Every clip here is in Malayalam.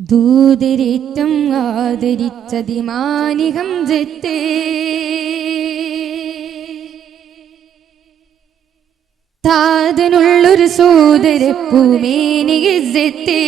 ദൂതരേറ്റം ആദരിച്ചതിമാനികം ജത്തേ. താതനുള്ളൊരു സോദര പൂമേനികത്തെ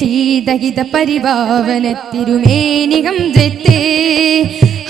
ശീതഹിത പരിഭാവനത്തിരുമേനികം ജത്തെ.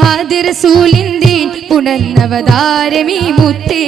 ഹാദിറസൂലിന്റെ പുണർന്നവതാരമീ മുത്തേ.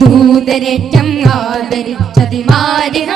ദൂതരേറ്റം ആദരിച്ചതിമാനികം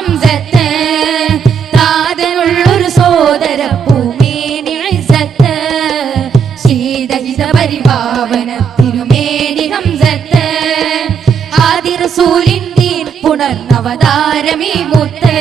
ആദിറസൂലിന്റെ പുണർന്നവതാരമീ മുത്ത്.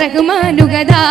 റഹ്മാനുഗതാ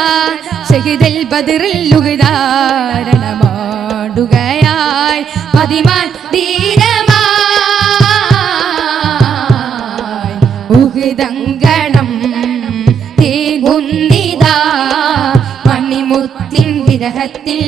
ഷഹിദൽ ബദറിൽ ലുഗതാരണമാടുകയായി പതിമാൻ ധീരമായി. ഉഹുദങ്കണം തേങ്ങുന്നിതാ മണിമുത്തിൻ വിരഹത്തിൽ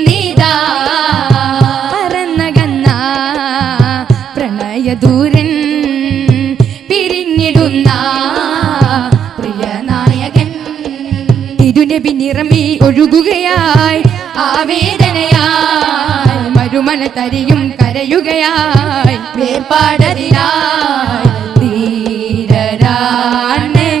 തിരുനബി നിറമി ഒഴുകുകയായി. ആവേദനയായി. മരുമണ തരിയും കരയുകയായി. വേർപാടതിനായി ധീരരാണ്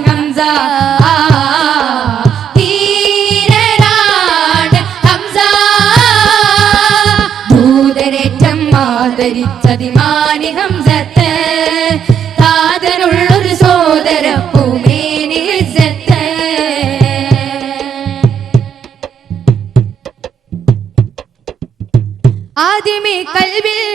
ആദ്യമേ കൽവിൽ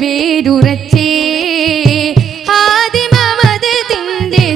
വേരുറച്ചേ ആദിമമതത്തിന്റെ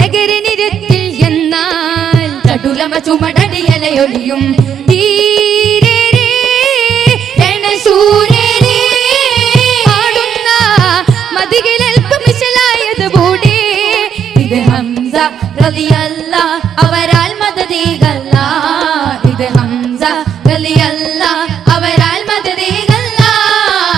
നഗരനിരത്തിൽ എന്നാൽ ചടുലമ ചുമടടിയലയൊലിയും. ധീരരേ,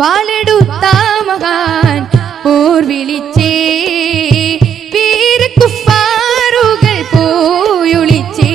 വാലെടുത്ത മകാൻ പോർ വിളിച്ചേ വീരക്കുഫാറുകൾ പോയൊളിച്ചേ.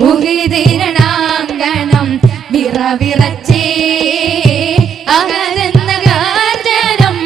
ഉഹിതിരണാങ്കണം വിറവിറച്ചേ. അകലെന്ന ഗാർജനം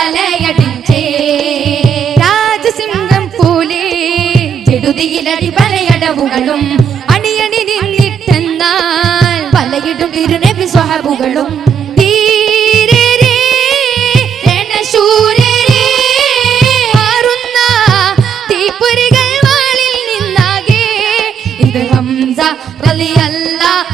അലയടിച്ചേ. രാജസിംഹം പോലെ ജടുതിയിലടി പലയടവുകളും അണിയണി നിന്നിട്ടെന്നാൽ പലയിടും തിരുനബി സ്വഹബുകളും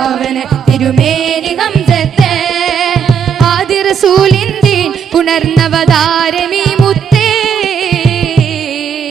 പാവന തിരുമേനി ഹംസത്തെ. ആദിറസൂലിന്തിൻ പുണർന്നവതാരമീ